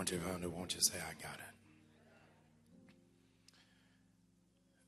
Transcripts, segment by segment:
Once you found it, won't you say, I got it?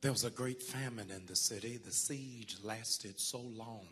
There was a great famine in the city. The siege lasted so long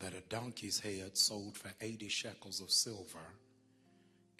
that a donkey's head sold for 80 shekels of silver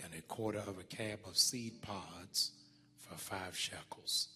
and a quarter of a cab of seed pods for five shekels.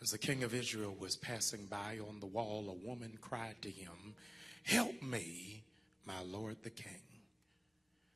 As the king of Israel was passing by on the wall, a woman cried to him, Help me, my lord the king.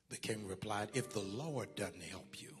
The king replied, If the Lord doesn't help you,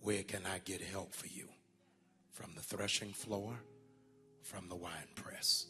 where can I get help for you? From the threshing floor, from the wine press.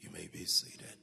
You may be seated.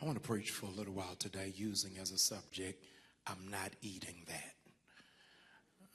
I want to preach for a little while today using as a subject, I'm not eating that.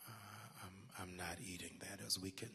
Uh, I'm, I'm not eating that as we can,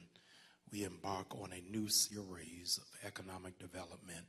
we embark on a new series of economic development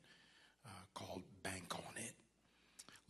uh, called Bank on It.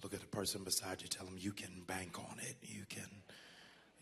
Look at the person beside you, tell them you can bank on it. You can,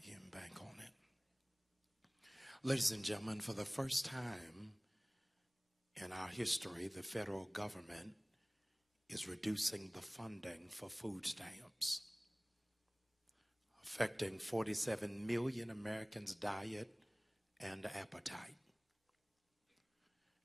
you can bank on it. Ladies and gentlemen, for the first time in our history, the federal government is reducing the funding for food stamps, affecting 47 million Americans' diet and appetite.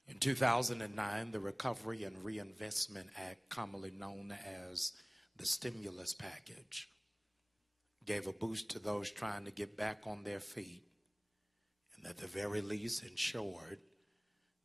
In 2009, the Recovery and Reinvestment Act, commonly known as the stimulus package, gave a boost to those trying to get back on their feet and at the very least ensured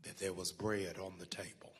that there was bread on the table.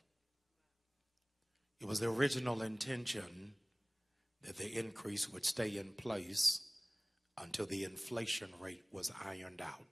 It was the original intention that the increase would stay in place until the inflation rate was ironed out,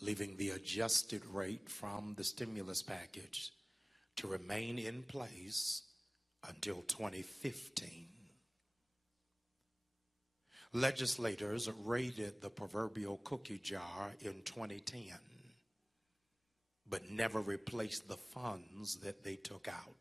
leaving the adjusted rate from the stimulus package to remain in place until 2015. Legislators raided the proverbial cookie jar in 2010 but never replaced the funds that they took out.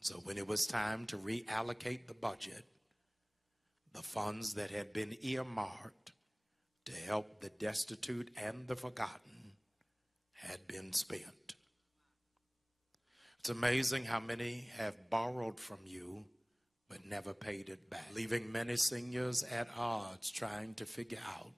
So when it was time to reallocate the budget, the funds that had been earmarked to help the destitute and the forgotten had been spent. It's amazing how many have borrowed from you but never paid it back, leaving many seniors at odds trying to figure out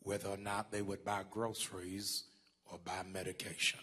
whether or not they would buy groceries or buy medication.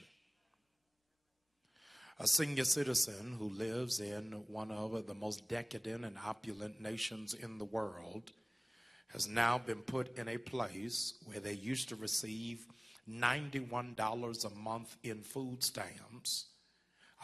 A senior citizen who lives in one of the most decadent and opulent nations in the world has now been put in a place where they used to receive $91 a month in food stamps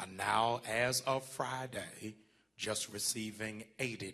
are now, as of Friday, just receiving $80.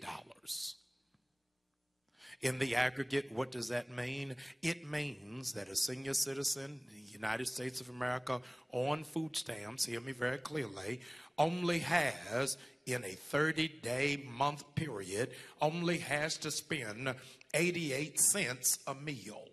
In the aggregate, what does that mean? It means that a senior citizen in the United States of America on food stamps, hear me very clearly, only has in a 30 day month period, only has to spend 88 cents a meal.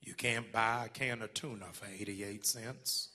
You can't buy a can of tuna for 88 cents.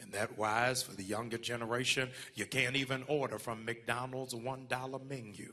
And that wise for the younger generation, you can't even order from McDonald's $1 menu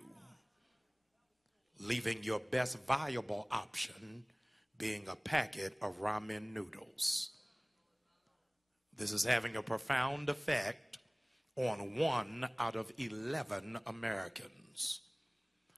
leaving your best viable option being a packet of ramen noodles. This is having a profound effect on one out of 11 Americans.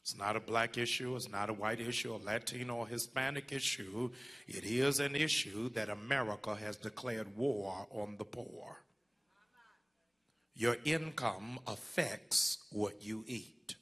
It's not a black issue, it's not a white issue, a Latino or Hispanic issue. It is an issue that America has declared war on the poor. Your income affects what you eat.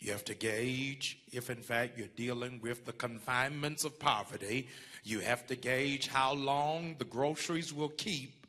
You have to gauge if, in fact, you're dealing with the confinements of poverty. You have to gauge how long the groceries will keep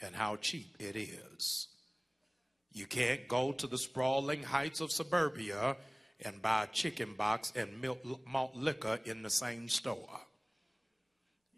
and how cheap it is. You can't go to the sprawling heights of suburbia and buy a chicken box and milk, malt liquor in the same store.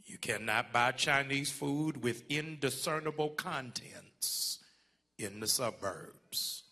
You cannot buy Chinese food with indiscernible contents in the suburbs.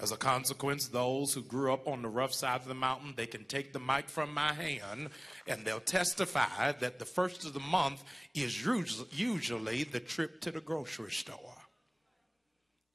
As a consequence, those who grew up on the rough side of the mountain, they can take the mic from my hand and they'll testify that the first of the month is usually the trip to the grocery store.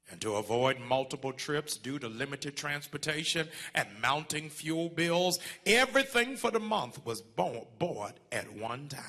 And to avoid multiple trips due to limited transportation and mounting fuel bills, everything for the month was bought at one time.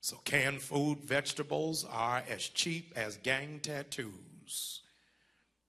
So canned food, vegetables are as cheap as gang tattoos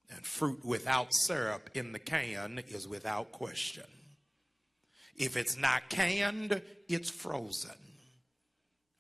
And fruit without syrup in the can is without question. If it's not canned, it's frozen.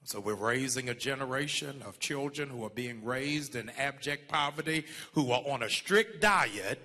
So we're raising a generation of children who are being raised in abject poverty, who are on a strict diet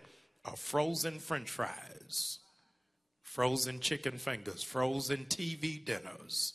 of frozen french fries, frozen chicken fingers, frozen TV dinners.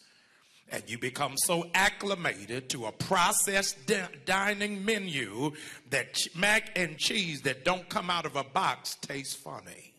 And you become so acclimated to a processed dining menu that mac and cheese that don't come out of a box tastes funny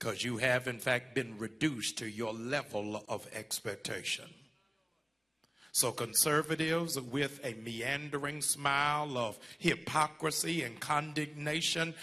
because you have, in fact, been reduced to your level of expectation. So, conservatives with a meandering smile of hypocrisy and condemnation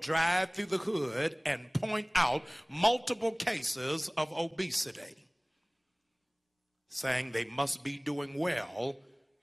drive through the hood and point out multiple cases of obesity, saying they must be doing well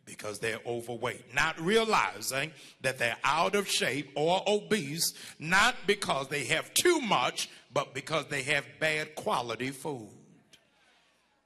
because they're overweight, not realizing that they're out of shape or obese, not because they have too much, but because they have bad quality food.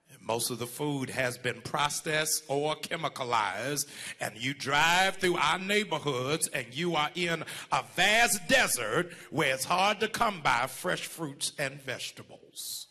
And most of the food has been processed or chemicalized, and you drive through our neighborhoods and you are in a vast desert where it's hard to come by fresh fruits and vegetables.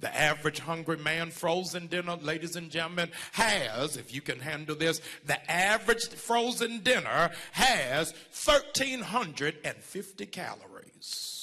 The average hungry man frozen dinner, ladies and gentlemen, has, if you can handle this, the average frozen dinner has 1,350 calories.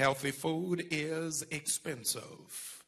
Healthy food is expensive.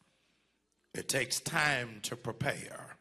It takes time to prepare.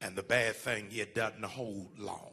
And the bad thing, it doesn't hold long.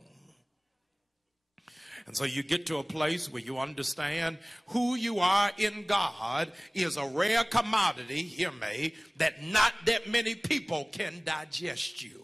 And so you get to a place where you understand who you are in God is a rare commodity, hear me, that not that many people can digest you.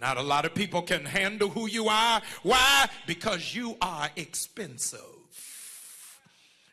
Not a lot of people can handle who you are. Why? Because you are expensive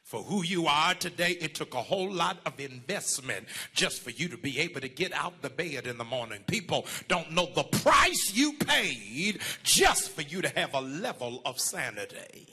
for who you are today. It took a whole lot of investment just for you to be able to get out the bed in the morning. People don't know the price you paid just for you to have a level of sanity.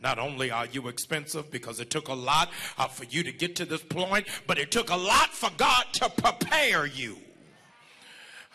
Not only are you expensive because it took a lot uh, for you to get to this point, but it took a lot for God to prepare you.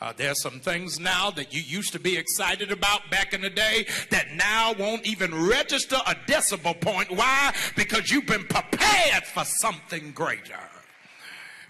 Uh, there's some things now that you used to be excited about back in the day that now won't even register a decibel point. Why? Because you've been prepared for something greater.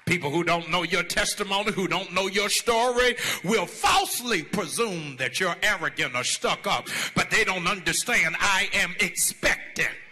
People who don't know your testimony, who don't know your story, will falsely presume that you're arrogant or stuck up, but they don't understand I am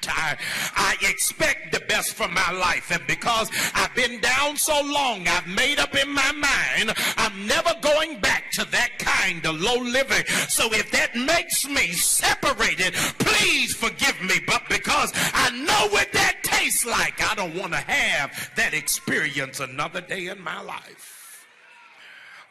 I, I expect the best from my life. And because I've been down so long, I've made up in my mind, I'm never going back to that kind of low living. So if that makes me separated, please forgive me. But because I know what that tastes like, I don't want to have that experience another day in my life.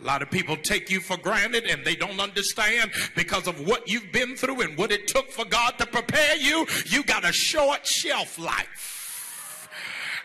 A lot of people take you for granted and they don't understand because of what you've been through and what it took for God to prepare you. You got a short shelf life.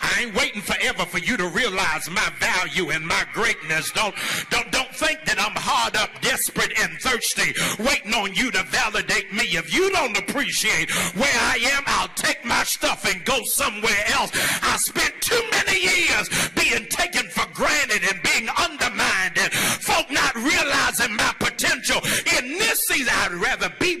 I ain't waiting forever for you to realize my value and my greatness. Don't, don't, don't think that I'm hard up, desperate, and thirsty, waiting on you to validate me. If you don't appreciate where I am, I'll take my stuff and go somewhere else. I spent too many years being taken for granted and being undermined and folk not realizing my potential. In this season, I'd rather be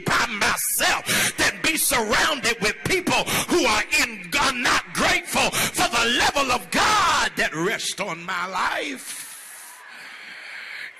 by myself than be surrounded with people are in God not grateful for the level of God that rests on my life.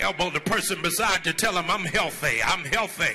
Elbow the person beside you, tell them I'm healthy. I'm healthy.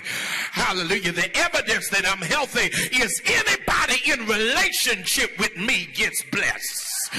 Hallelujah. The evidence that I'm healthy is anybody in relationship with me gets blessed.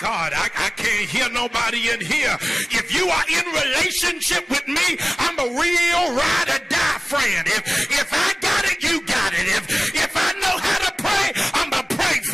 God, I, I can't hear nobody in here. If you are in relationship with me, I'm a real ride or die friend. If if I got it, you got it. If if I know how to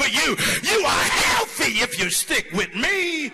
for you. You are healthy if you stick with me.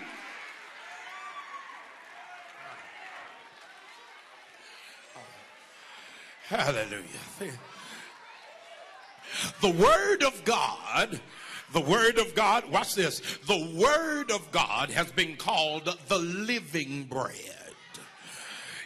Hallelujah. The Word of God the Word of God, watch this. The Word of God has been called the living bread.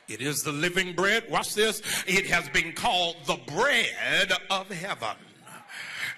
It is the living bread. Watch this. It has been called the bread of heaven.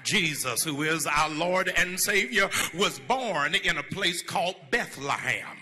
Jesus, who is our Lord and Savior, was born in a place called Bethlehem,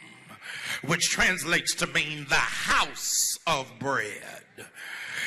which translates to mean the house of bread.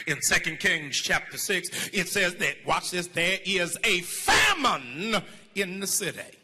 in Second Kings chapter 6, it says that, watch this, there is a famine in the city,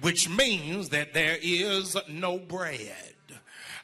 which means that there is no bread.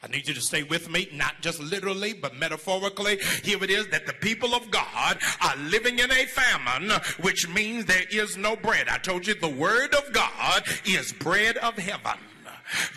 I need you to stay with me, not just literally, but metaphorically. Here it is that the people of God are living in a famine, which means there is no bread. I told you the word of God is bread of heaven.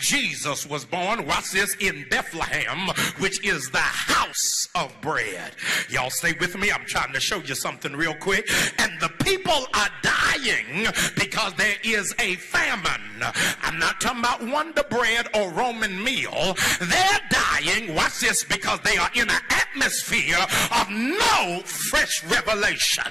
Jesus was born, watch this, in Bethlehem, which is the house of bread. Y'all stay with me. I'm trying to show you something real quick. And the people are dying because there is a famine. I'm not talking about Wonder Bread or Roman meal. They're dying, watch this, because they are in an atmosphere of no fresh revelation.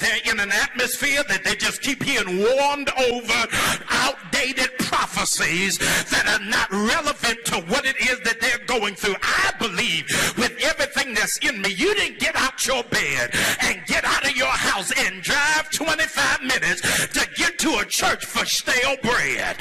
They're in an atmosphere that they just keep hearing warmed over, outdated prophecies that are not relevant to what it is that they're going through. I believe with everything that's in me, you didn't get out your bed and get out of your house and drive 25 minutes to get to a church for stale bread.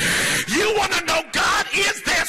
You want to know, God, is there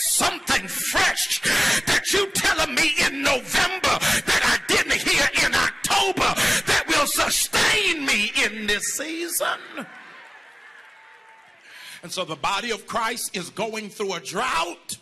And so the body of Christ is going through a drought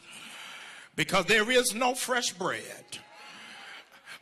because there is no fresh bread.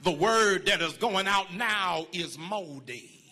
The word that is going out now is moldy.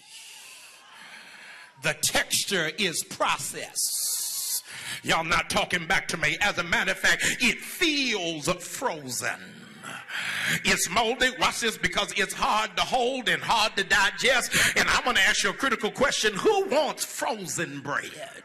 The texture is processed. Y'all not talking back to me. As a matter of fact, it feels frozen. It's moldy. Watch this because it's hard to hold and hard to digest. And I'm going to ask you a critical question Who wants frozen bread?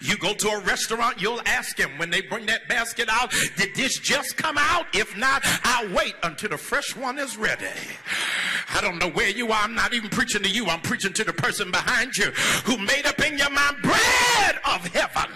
You go to a restaurant, you'll ask him when they bring that basket out, did this just come out? If not, I'll wait until the fresh one is ready. I don't know where you are. I'm not even preaching to you. I'm preaching to the person behind you who made up in your mind bread of heaven.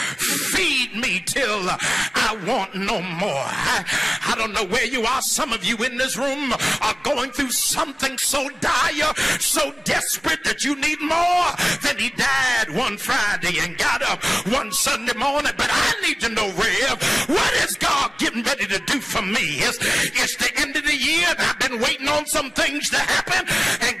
Feed me till I want no more. I, I don't know where you are. Some of you in this room are going through something so dire, so desperate that you need more than he died one Friday and got up one Sunday morning. But I need to know, Rev, what is God getting ready to do for me? It's, it's the end of the year and I've been waiting on some things to happen. And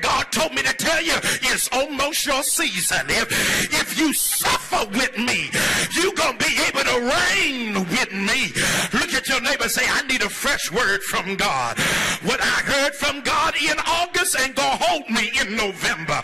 God told me to tell you it's almost your season. If, if you suffer with me, you're going to be able to reign with me. Look at your neighbor say, I need a fresh word from God. What I heard from God in August ain't going to hold me in November.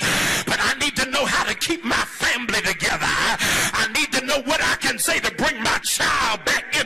But I need to know how to keep my family together. I, I need to know what I can say to bring my child back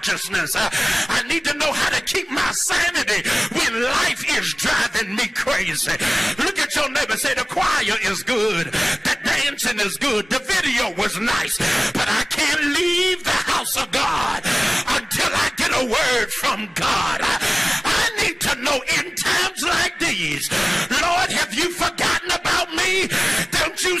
I, I need to know how to keep my sanity when life is driving me crazy. Look at your neighbor say, the choir is good. The dancing is good. The video was nice. But I can't leave the house of God until I get a word from God. I, I need to know in times like these, Lord, have you forgotten about me? Don't you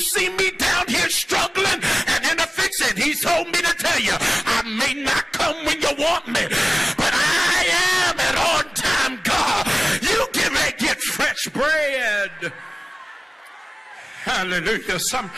see me he told me to tell you, I may not come when you want me, but I am an on time God. You can make get fresh bread. Hallelujah. Some,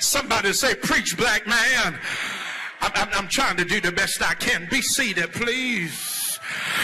somebody say, preach, black man. I'm, I'm, I'm trying to do the best I can. Be seated, please.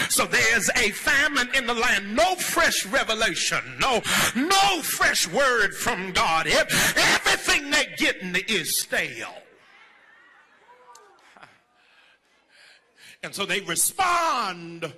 So there's a famine in the land. No fresh revelation. No, no fresh word from God. Everything they're getting is stale. And so they respond.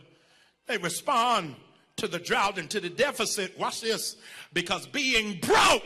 They respond to the drought and to the deficit. Watch this. Because being broke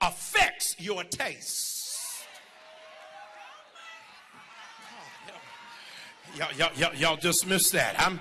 affects your taste. Oh, y'all, y'all, y'all, y'all just missed that. I'm,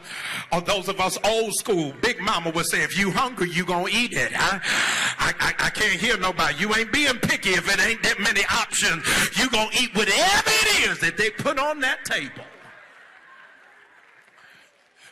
or those of us old school, Big Mama would say, if you hungry, you gonna eat it. I, I, I can't hear nobody. You ain't being picky if it ain't that many options. You gonna eat whatever it is that they put on that table.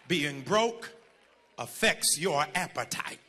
Being broke affects your appetite.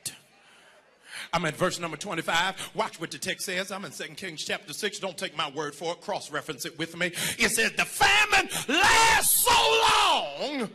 I'm at verse number 25. Watch what the text says. I'm in 2 Kings chapter 6. Don't take my word for it. Cross reference it with me. It says, The famine lasts so long.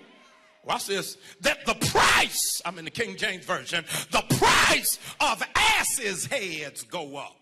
Watch this. That the price, I'm in the King James Version, the price of asses' heads go up.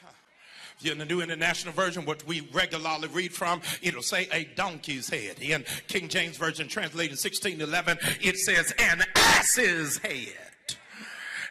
If you're in the New International Version, what we regularly read from, it'll say a donkey's head. In King James Version, translated 1611, it says an ass's head.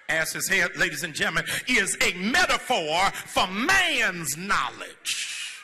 Ass's head, ladies and gentlemen, is a metaphor for man's knowledge.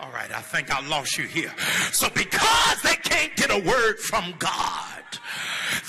All right, I think I lost you here. So, because they can't get a word from God,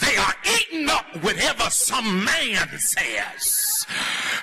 they are eating up whatever some man says.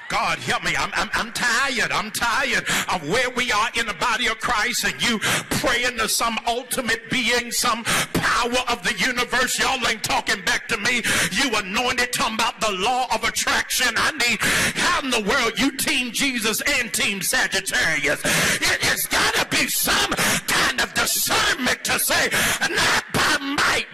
God help me. I'm, I'm, I'm, tired. I'm tired of where we are in the body of Christ and you praying to some ultimate being, some power of the universe. Y'all ain't talking back to me. You anointed talking about the law of attraction. I need, how in the world you team Jesus and team Sagittarius? It has got to be some kind of discernment to say, not by might,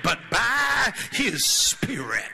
but by his spirit.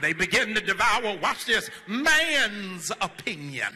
They begin to devour, watch this, man's opinion.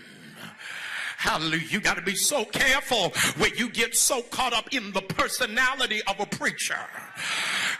Hallelujah. You got to be so careful when you get so caught up in the personality of a preacher.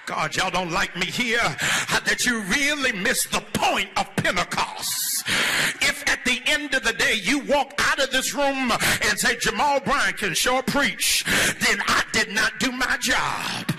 God, y'all don't like me here, that you really miss the point of Pentecost. If at the end of the day you walk out of this room and say, Jamal Bryant can sure preach, then I did not do my job.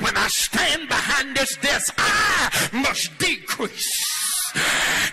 When I stand behind this desk, I must decrease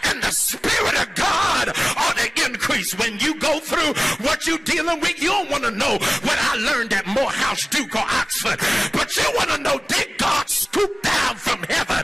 and the Spirit of God ought to increase. When you go through what you're dealing with, you don't want to know what I learned at Morehouse, Duke, or Oxford, but you want to know did God scoop down from heaven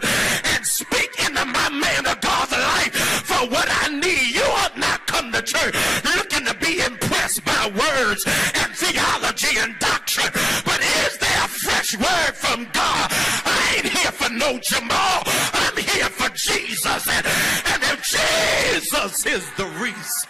and speak into my man of God's life for what I need? You ought not come to church looking to be impressed by words and theology and doctrine, but is there a fresh word from God? I ain't here for no Jamal. I'm here for Jesus. And, and if Jesus is the reason.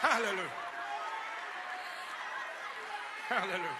Hallelujah. Hallelujah.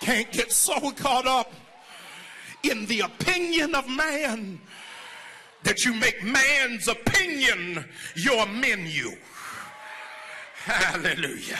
Can't get so caught up in the opinion of man that you make man's opinion your menu. Hallelujah.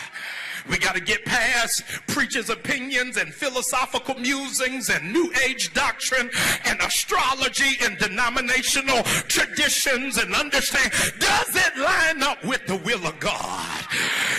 We got to get past preachers' opinions and philosophical musings and New Age doctrine and astrology and denominational traditions and understand does it line up with the will of God?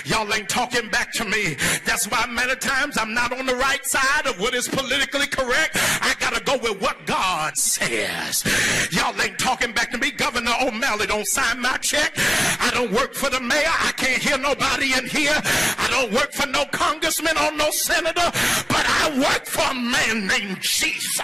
Y'all ain't talking back to me. That's why many times I'm not on the right side of what is politically correct. I got to go with what God says. Y'all ain't talking back to me. Governor O'Malley don't sign my check. I don't work for the mayor. I can't hear nobody in here. I don't work for no congressman or no senator, but I work for a man named Jesus.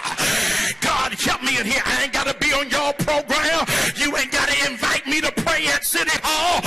God help me in here. I ain't got to be on your program. You ain't got to invite me to pray at City Hall.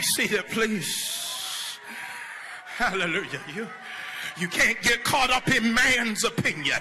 Be seated, please. Hallelujah. You, you can't get caught up in man's opinion.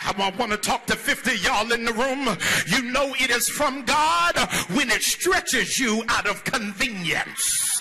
I want to talk to 50 y'all in the room. You know it is from God when it stretches you out of convenience.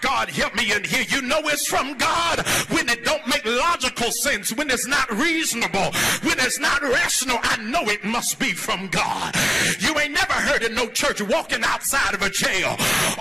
God help me in here. You know it's from God when it don't make logical sense, when it's not reasonable, when it's not rational. I know it must be from God. You ain't never heard of no church walking outside of a jail,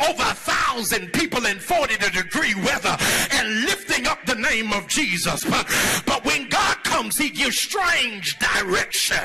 over a thousand people in 40 degree weather and lifting up the name of Jesus. But, but when God comes, he gives strange direction.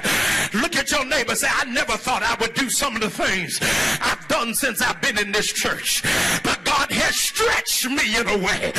Look at your neighbor say, I never thought I would do some of the things I've done since I've been in this church. But God has stretched me in a way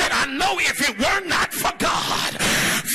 that I know if it were not for God,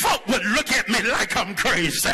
folk would look at me like I'm crazy.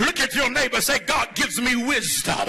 Look at your neighbor say, God gives me wisdom.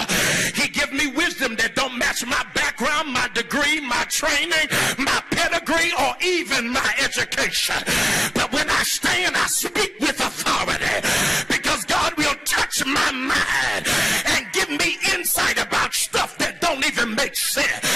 He gives me wisdom that don't match my background, my degree, my training, my pedigree, or even my education. But when I stand, I speak with authority because God will touch my mind and give me insight about stuff that don't even make sense.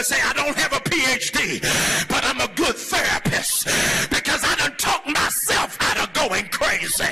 Neighbor say, I don't have a PhD, but I'm a good therapist because I done talk myself out of going crazy.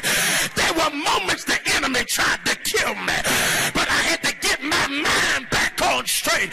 There were moments the enemy tried to kill me, but I had to get my mind back on straight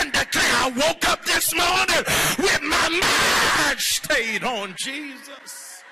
and declare I woke up this morning with my mind stayed on Jesus.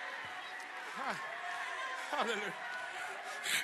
Hallelujah.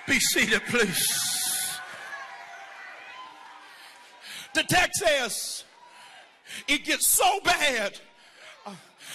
Be seated, please. The text says it gets so bad. Uh,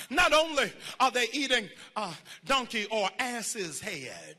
not only are they eating uh, donkey or ass's head,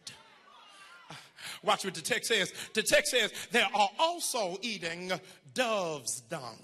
uh, watch what the text says. The text says they are also eating dove's dung.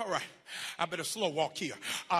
All right, I better slow walk here.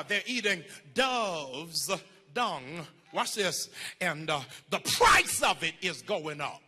They're eating dove's dung. Watch this. And the price of it is going up.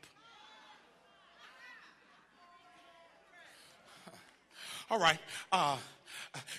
All right. Uh,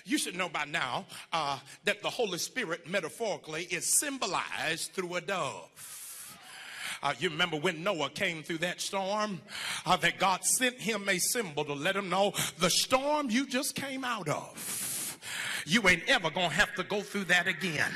you should know by now uh, that the Holy Spirit metaphorically is symbolized through a dove. Uh, you remember when Noah came through that storm? Uh, that God sent him a symbol to let him know the storm you just came out of. You ain't ever gonna have to go through that again.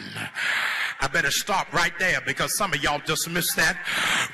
I better stop right there because some of y'all just missed that.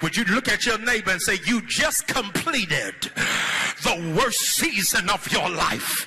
Would you look at your neighbor and say, You just completed the worst season of your life?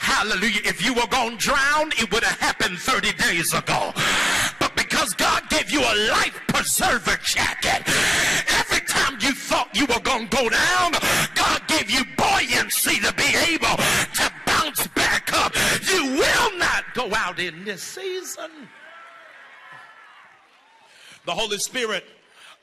Hallelujah. If you were going to drown, it would have happened 30 days ago. But because God gave you a life preserver jacket, every time you thought you were going to go down, God gave you buoyancy to be able to bounce back up. You will not go out in this season. The Holy Spirit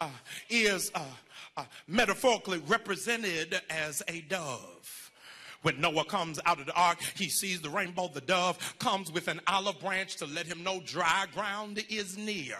uh, is uh, uh, metaphorically represented as a dove. When Noah comes out of the ark, he sees the rainbow. The dove comes with an olive branch to let him know dry ground is near.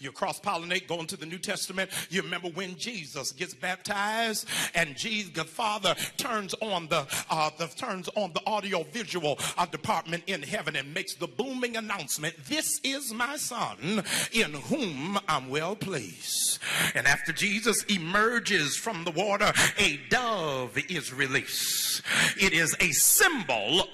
You cross pollinate, going to the New Testament. You remember when Jesus gets baptized and Jesus, the Father turns on the, uh, the turns on the audio visual uh, department in heaven and makes the booming announcement, "This is my Son, in whom I'm well pleased." And after Jesus emerges from the water, a dove is released. It is a symbol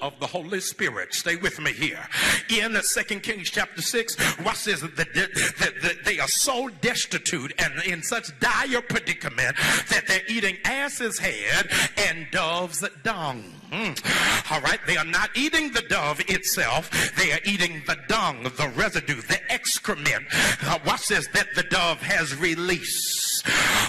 of the Holy Spirit. Stay with me here. In Second Kings chapter six, watch this. The, the, the, they are so destitute and in such dire predicament that they're eating ass's head and dove's dung. Mm. All right, they are not eating the dove itself, they are eating the dung, the residue, the excrement. Uh, watch this that the dove has released.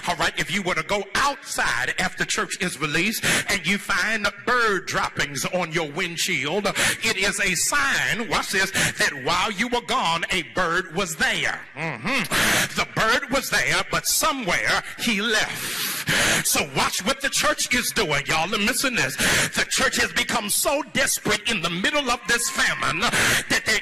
All right, if you were to go outside after church is released and you find bird droppings on your windshield, it is a sign, watch this, that while you were gone, a bird was there. Mm-hmm. The bird was there, but somewhere he left. So watch what the church is doing, y'all. And missing this. The church has become so desperate in the middle of this famine that they're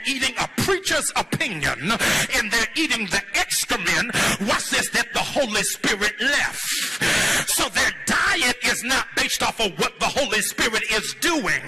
eating a preacher's opinion and they're eating the excrement. Watch this, that the Holy Spirit left. So their diet is not based off of what the Holy Spirit is doing.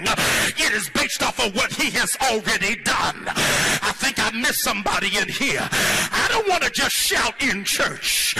It is based off of what he has already done. I think I missed somebody in here. I don't want to just shout in church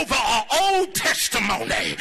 over our Old Testimony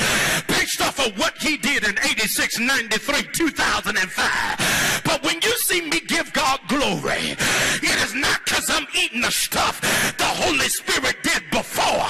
based off of what he did in 86, 93, 2005. But when you see me give God glory, it is not because I'm eating the stuff the Holy Spirit did before.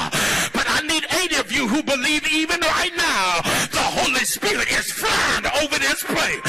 But I need eight of you who believe even right now the Holy Spirit is flying over this place.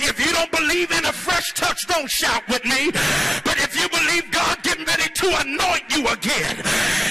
If you don't believe in a fresh touch, don't shout with me. But if you believe God getting ready to anoint you again,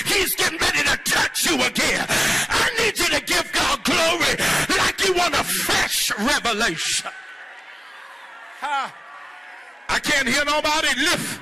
He's getting ready to touch you again. I need you to give God glory like you want a fresh revelation. I can't hear nobody lift.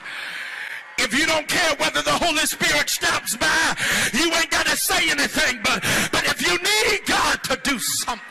If you don't care whether the Holy Spirit stops by, you ain't got to say anything. But, but if you need God to do something,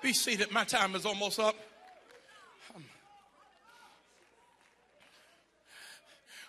be seated. My time is almost up.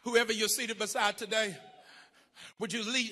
Whoever you're seated beside today, would you lean,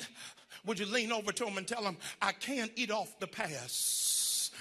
would you lean over to him and tell him, I can't eat off the past.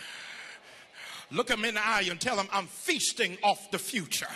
Look him in the eye and tell him, I'm feasting off the future.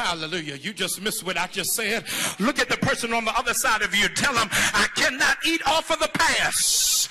Hallelujah. You just missed what I just said. Look at the person on the other side of you. Tell them, I cannot eat off of the past.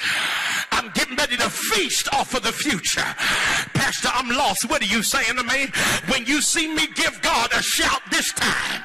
I'm getting ready to feast off of the future. Pastor, I'm lost. What are you saying to me? When you see me give God a shout this time,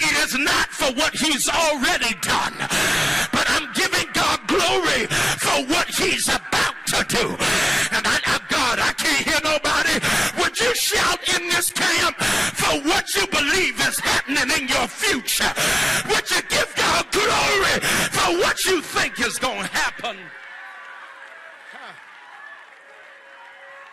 it is not for what he's already done,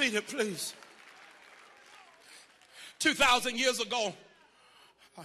seated, please. 2,000 years ago, uh,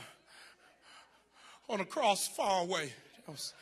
on a cross far away, there was,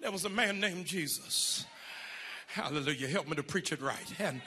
there was a man named Jesus. Hallelujah. Help me to preach it right. And,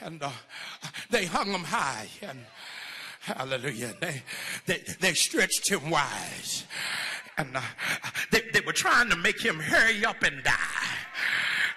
and uh, they hung him high. And hallelujah. They, they, they stretched him wide. And uh, they, they were trying to make him hurry up and die.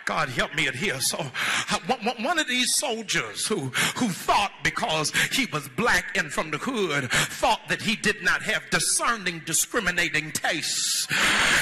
God help me here. So uh, one of these soldiers who, who thought because he was black and from the hood, thought that he did not have discerning, discriminating tastes.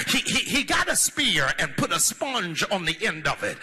He, he, he got a spear and put a sponge on the end of it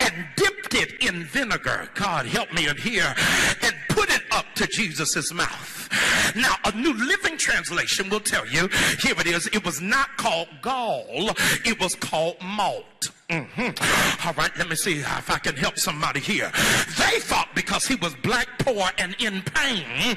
and dipped it in vinegar. God help me here. And put it up to Jesus's mouth. Now, a New Living Translation will tell you, here it is, it was not called gall, it was called malt. Mm-hmm. All right, let me see if I can help somebody here. They thought because he was black, poor, and in pain,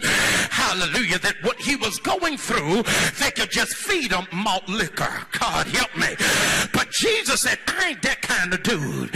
hallelujah, that what he was going through, they could just feed him malt liquor. God help me. But Jesus said, I ain't that kind of dude.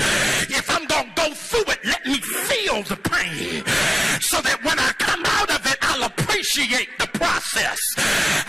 If I'm going to go through it, let me feel the pain so that when I come appreciate the process.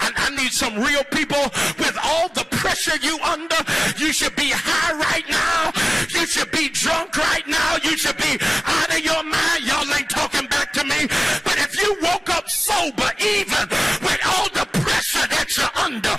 And I need some real people with all the pressure you under. You should be high right now. You should be drunk right now. You should be out of your mind. Y'all ain't talking back to me. But if you woke up sober, even with all the pressure that you're under,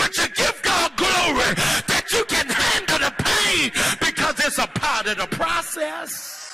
would you give God glory that you can handle the pain because it's a part of the process?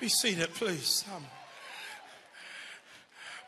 Be seated, please. Um,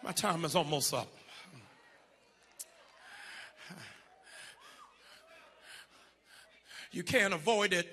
my time is almost up. You can't avoid it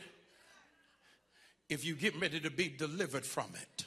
if you get ready to be delivered from it.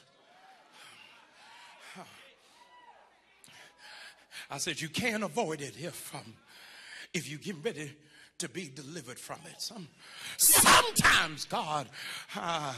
I said, you can't avoid it if, um, if you get ready to be delivered from it. Some, sometimes God uh,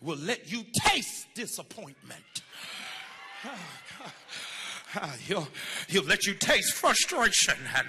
will let you taste disappointment. He'll, he'll let you taste frustration and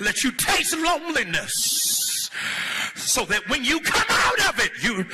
let you taste loneliness so that when you come out of it, you,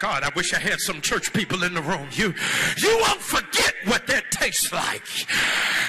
God, I wish I had some church people in the room. You, you won't forget what that tastes like.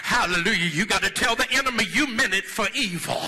Hallelujah. You got to tell the enemy you meant it for evil.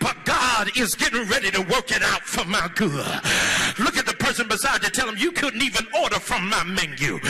But God is getting ready to work it out for my good. Look at the person beside you. Tell him you couldn't even order from my menu.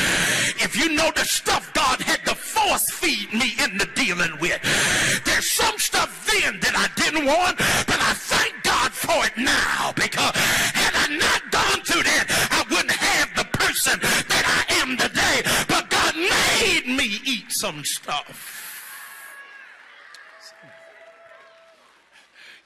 If you know the stuff God had to force feed me into dealing with, there's some stuff then that I didn't want, but I thank God for it now because had I not gone through that, I wouldn't have the person that I am today. But God made me eat some stuff.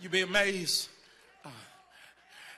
You'd be amazed uh,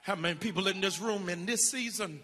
how many people in this room in this season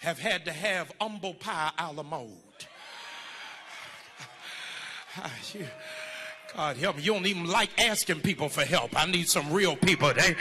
have had to have humble pie a la mode. Uh, you, God help me. You don't even like asking people for help. I need some real people. They,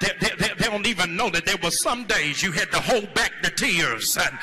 they, they, they, don't even know that there were some days you had to hold back the tears. And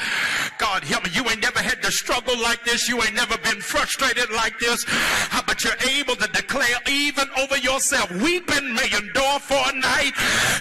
God help me. You ain't never had to struggle like this. You ain't never been frustrated like this. Uh, but you're able to declare even over yourself, weeping may endure for a night.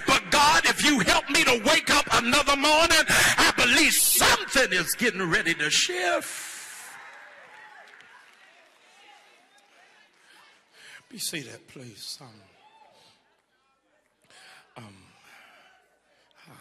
But God, if you help me to wake up another morning, I believe something is getting ready to shift. Be seated, please. Um, um, uh,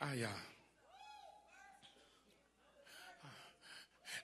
I, uh,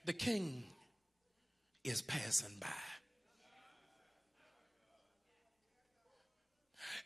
the king is passing by.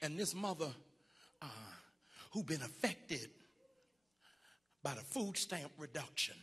And this mother uh, who been affected by the food stamp reduction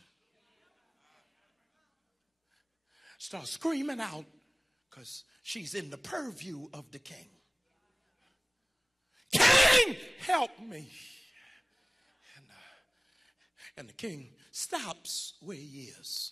starts screaming out because she's in the purview of the king. King, help me. And, uh, and the king stops where he is.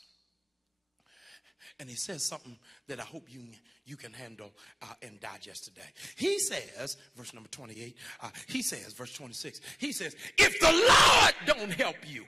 and he says something that I hope you, you can handle uh, and digest today. He says, verse number 28, uh, he says, verse 26, he says, if the Lord don't help you,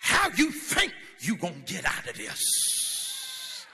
how you think you gonna get out of this?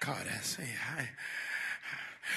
God, I say, I,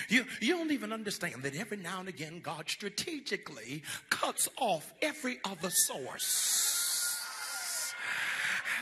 you, you don't even understand that every now and again God strategically cuts off every other source.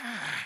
Ah,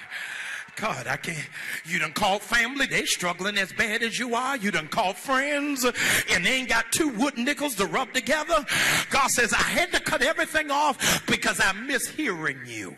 God, I can't. You done called family, they struggling as bad as you are. You done called friends, and they ain't got two wood nickels to rub together. God says, I had to cut everything off because I miss hearing you.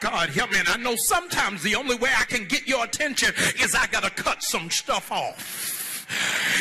God, help me. And I know sometimes the only way I can get your attention is I got to cut some stuff off.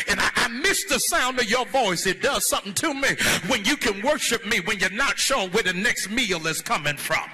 And I, I, miss the sound of your voice. It does something to me when you can worship me when you're not sure where the next meal is coming from.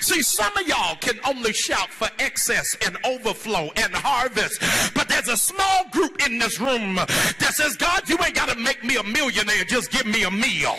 See, some of y'all can only shout for excess and overflow and harvest, but there's a small group in this room that says, God, you ain't got to make me a millionaire, just give me a meal.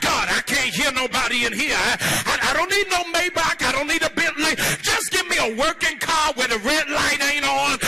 God, I can't hear nobody in here. I, I don't need no Maybach, I don't need a Bentley. Just give me a working car where the red light ain't on,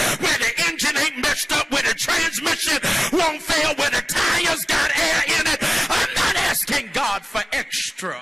messed up, where the transmission won't fail, where the tires got air in it. I'm not asking God for extra.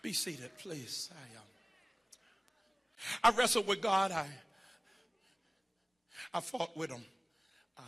Be seated, please. I, um, I wrestled with God. I, I fought with him uh,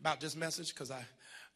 about this message because I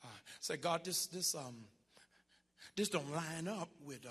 uh, said, God, this, this, um, this don't line up with uh,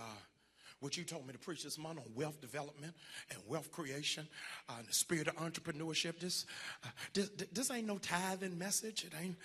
what you told me to preach this month on wealth development and wealth creation uh, and the spirit of entrepreneurship. This, uh, this, this ain't no tithing message. It ain't,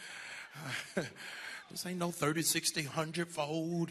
uh, this ain't no 30, 60, 100 fold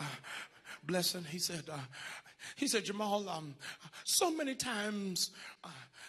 uh, blessing. He said, uh, he said, Jamal, um, so many times uh,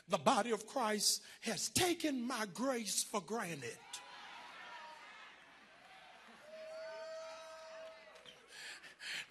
the body of Christ has taken my grace for granted.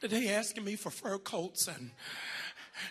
They asking me for fur coats and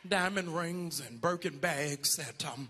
diamond rings and Birkin bags that um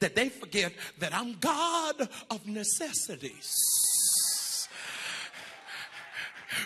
that they forget that I'm God of necessities.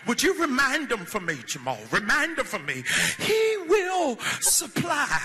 Would you remind them for me, Jamal? Remind them for me. He will supply.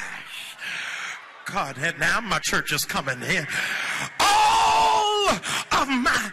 God, and now my church is coming in. All of my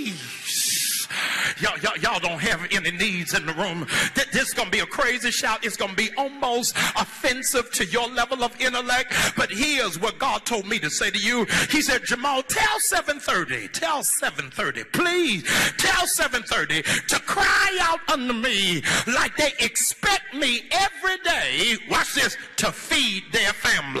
Y'all, y'all, y'all don't have any needs in the room. This is going to be a crazy shout. It's going to be almost offensive to your level of intellect. But here's what God told me to say to you. He said, Jamal, tell 730, tell 730, please tell 730 to cry out unto me like they expect me every day, watch this, to feed their family.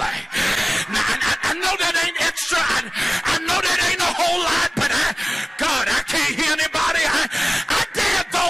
Now, I, I know that ain't extra. I, I know that ain't a whole lot, but I, God, I can't hear anybody.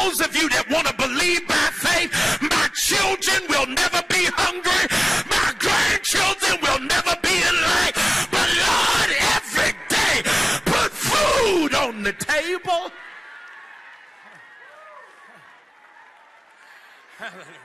Those of you that want to believe by faith, my children will never be hungry. My grandchildren will never be in lack. But Lord, every day, put food on the table. Hallelujah.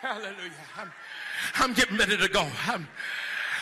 Hallelujah. I'm, I'm getting ready to go. I'm,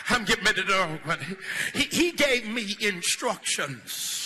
I'm getting ready to go. He, he gave me instructions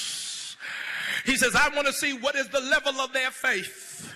he says, I want to see what is the level of their faith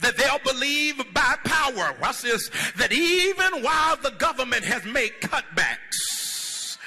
that they'll believe by power. Watch this. That even while the government has made cutbacks,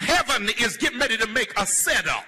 heaven is getting ready to make a setup.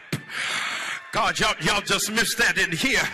God, y'all, y'all just missed that in here.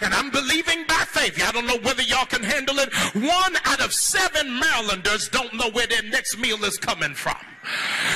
And I'm believing by faith. I don't know whether y'all can handle it. One out of seven Marylanders don't know where their next meal is coming from.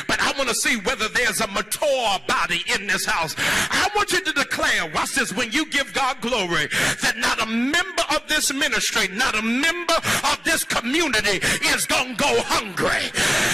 But I want to see whether there's a mature body in this house. I want you to declare, watch this, when you give God glory, that not a member of this ministry, not a member of this community is going to go hungry.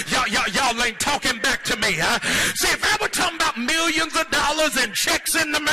Y'all, y'all, y'all ain't talking back to me, huh? See, if I were talking about millions of dollars and checks in the mail,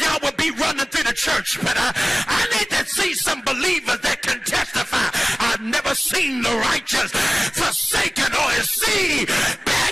y'all would be running through the church. But I, I need to see some believers that can testify. I've never seen the righteous forsaken or his seed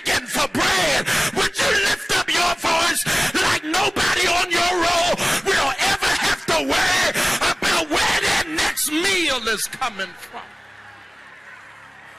begging for bread, would you lift up your voice like nobody on your roll will ever have to worry about where their next meal is coming from?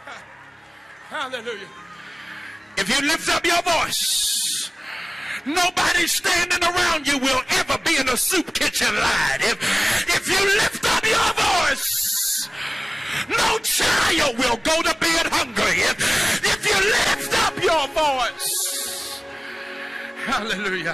Hallelujah. If you lift up your voice, Nobody standing around you will ever be in a soup kitchen line. If, if you lift up your voice, no child will go to bed hungry. If, if you lift up your voice, hallelujah,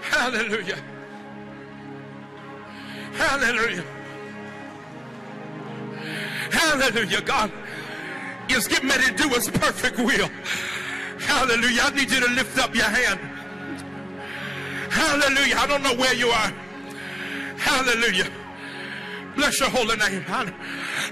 hallelujah, hallelujah, hallelujah. God is getting ready to do his perfect will. Hallelujah. I need you to lift up your hand. Hallelujah. I don't know where you are. Hallelujah. Bless your holy name. I,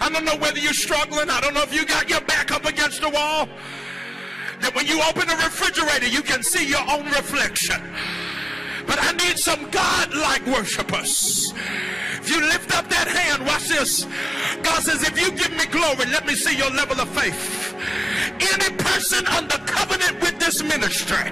I don't know whether you're struggling. I don't know if you got your back up against the wall. That when you open the refrigerator, you can see your own reflection. But I need some God-like worshipers. If you lift up that hand, watch this. God says, if you give me glory, let me see your level of faith. Any person under covenant with this ministry,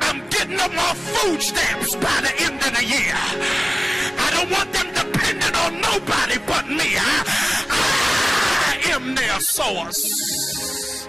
I'm getting them off food stamps by the end of the year. I don't want them dependent on nobody but me. I, I am their source.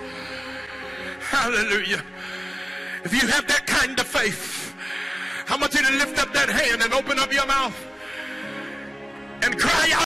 Hallelujah. If you have that kind of faith, I want you to lift up that hand and open up your mouth and cry out.